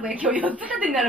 並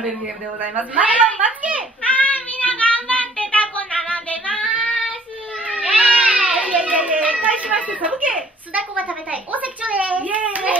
べるゲームでございます。前番松木あーみんな頑張ってタコ並べます。い。やい。やい。や対しましてサブケ酢だこが食べたい。大崎町ですイエーイじゃあ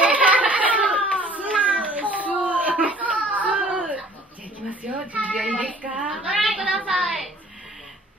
い。きますよ準備はい。い。ですかご覧ください。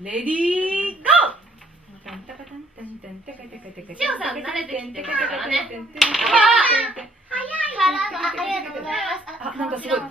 レディーゴーしおさん慣れてきてますからねありがとうござい。ますあ、なんかすごい、なん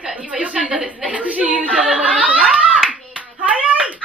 か今良かったですね美しい友情が生まれました早い。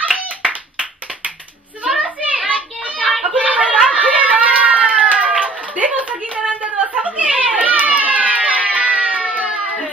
素晴らしいあ、これだ、あ、クレだ。でも先に並んだのはサブケー。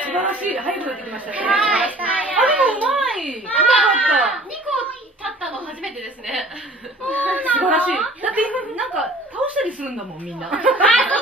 素晴らしい、早くなってきましたね。はいあ、でもうまい。うまかっ2個立ったの初めてですねた。素晴らしい。だって今なんか倒したりするんだもんみんな。素あそっ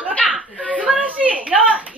か晴らしい